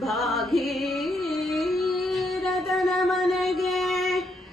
ಭಾಗೀರಥನ ಮನೆಗೆ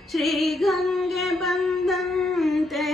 ಶ್ರೀಗಂಗೆ ಬಂದಂತೆ.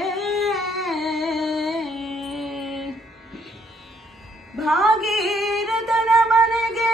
ಭಾಗೀರಥನ ಮನೆಗೆ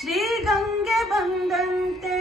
ಶ್ರೀಗಂಗೆ ಬಂದಂತೆ.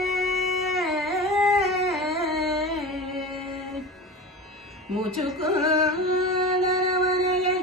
ಮುಚುಕುಂದನ ಮನೆಗೆ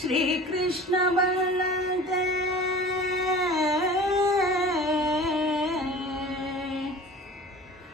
ಶ್ರೀಕೃಷ್ಣ ಬಂದಂತೆ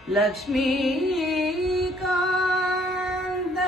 ಲಕ್ಷ್ಮೀಕಾಂತ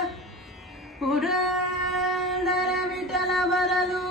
ಪುರಂದರ ವಿಠಲ ಬರಲು.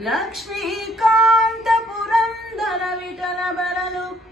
ಲಕ್ಷ್ಮೀಕಾಂತ ಪುರಂದರ ವಿಠಲ ಬರಲು.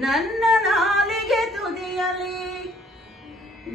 ನನ್ನ ನಾಲಿಗೆ ತುದಿಯಲಿ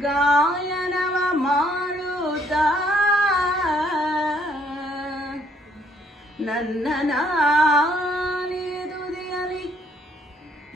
ಗಾಯನವ ಮಾಡುತ್ತ. ನನ್ನ ತುದಿಯಲಿ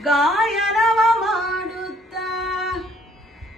ಗಾಯನವ ಮಾಡುತ್ತ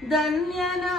ಧನ್ಯನಾದೆ.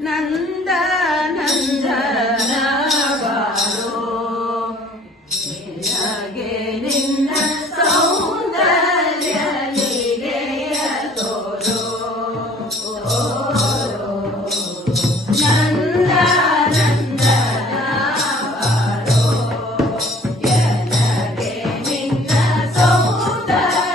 ನಂದ ನಂದನ ಬಾರೋ ನಿನ್ನ